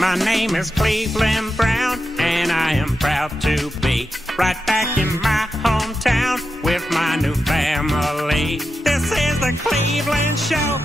My name is Cleveland Brown, and I am proud to be right back in my hometown with my new family. This is the Cleveland Show.